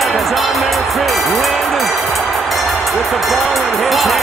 fans on their feet. Lynn with the ball in his hand.